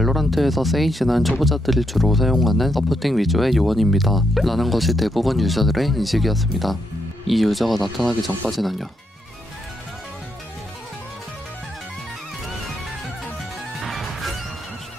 발로란트에서 세이지는 초보자들이 주로 사용하는 서포팅 위주의 요원입니다. 라는 것이 대부분 유저들의 인식이었습니다. 이 유저가 나타나기 전까지는요.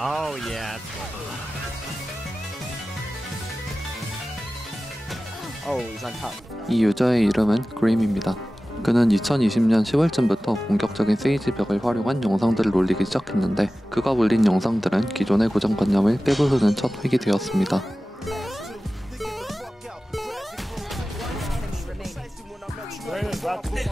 Oh yeah. Oh, he's on top. 이 유저의 이름은 그림입니다. 그는 2020년 10월쯤부터 본격적인 세이지 벽을 활용한 영상들을 올리기 시작했는데 그가 올린 영상들은 기존의 고정관념을 빼부수는 첫 획이 되었습니다.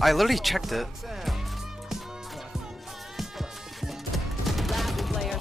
I literally checked it.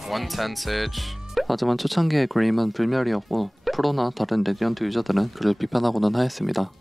110 Sage. 하지만 초창기의 그림은 불멸이었고 프로나 다른 레디언트 유저들은 그를 비판하고는 하였습니다.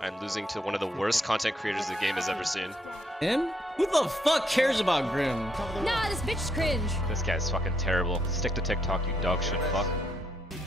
I'm losing to one of the worst content creators the game has ever seen. Him? Who the fuck cares about Grim? Nah, this bitch's cringe. This guy's fucking terrible. Stick to TikTok, you dog shit fuck.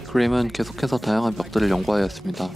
그림은 계속해서 다양한 벽들을 연구하였습니다.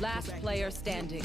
Last player standing.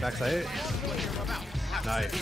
Backside. Nice.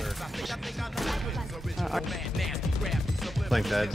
Flank dead.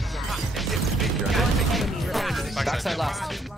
Backside last.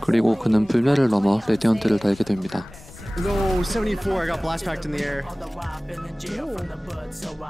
그리고 그는 불멸을 넘어 레디언트를 달게 됩니다. No, 74. I got blast packed in the air.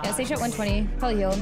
Yeah, stage at 120. Probably healed.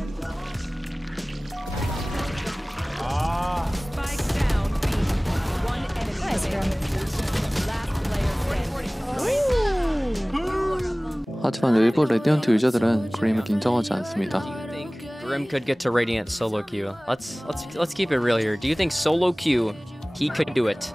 하지만 일부 레디언트 유저들은 그림을 인정하지 않습니다. think Grim could get to Radiant solo queue? Let's let's let's keep it real here. Do you think solo queue he could do it?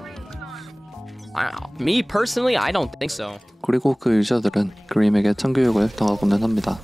I, me personally, I don't think so. 그리고 그 유저들은 그림에게 참교육을 당하고는 합니다.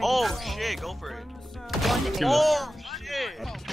Oh shit, go for it. Oh shit.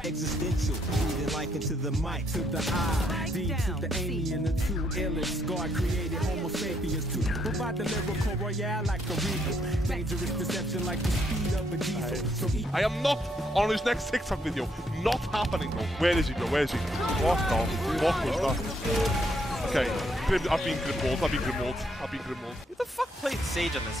Existential. Breathing like into the mic, to the I, D to the Amy, and the two illest. God created Homo sapiens to provide the lyrical royale like a regal. Dangerous deception like the speed of a diesel. So eat I am not on his next TikTok video. Not happening, bro. Where is he, bro? Where is he? What the fuck was that? Okay, Grim- I've been grimwalled. I've been grimwalled. I've been grimwalled. Who the fuck played Sage on this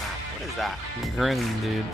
map? What is that? Grim, dude.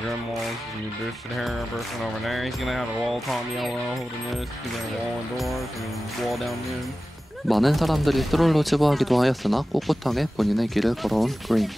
Grim walls, you boosted hair person over there. He's gonna have a wall top yellow holding this. He's gonna wall indoors, I mean, wall down mid. 많은 사람들이 트롤로 치부하기도 하였으나 꼿꼿하게 본인의 길을 걸어온 그림.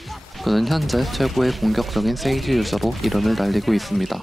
그는 현재 최고의 공격적인 세이지 유저로 이름을 날리고 있습니다.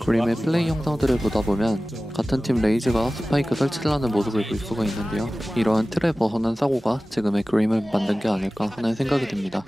그림의 플레이 영상들을 보다 보면 같은 팀 레이즈가 스파이크 설치를 하는 모습을 볼 수가 있는데요. 이러한 틀에 벗어난 사고가 지금의 그림을 만든 게 아닐까 하는 생각이 듭니다.